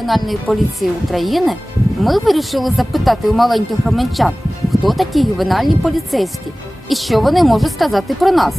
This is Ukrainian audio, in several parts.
Національної поліції України ми вирішили запитати у маленьких громадян, хто такі ювенальні поліцейські і що вони можуть сказати про нас.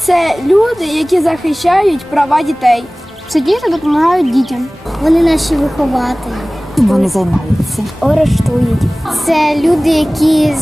Це люди, які захищають права дітей. Це діти допомагають дітям. Вони наші вихователі. Вони займаються. Арештують. Це люди, які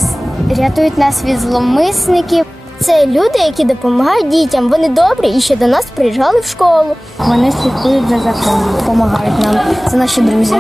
рятують нас від зловмисників. Це люди, які допомагають дітям. Вони добрі і ще до нас приїжджали в школу. Вони слідкують за законом, допомагають нам. Це наші друзі.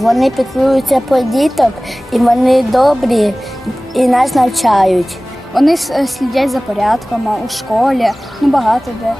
Вони піклуються про діток, і вони добрі і нас навчають. Вони слідять за порядком у школі, ну багато де.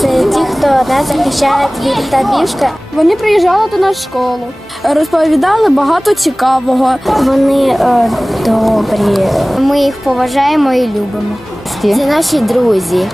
Це ті, хто нас захищає від табішка. Вони приїжджали до нас в школу, розповідали багато цікавого. Вони е, добрі. Ми їх поважаємо і любимо. Це наші друзі.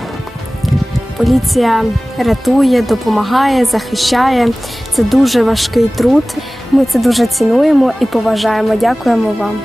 Поліція рятує, допомагає, захищає. Це дуже важкий труд. Ми це дуже цінуємо і поважаємо. Дякуємо вам.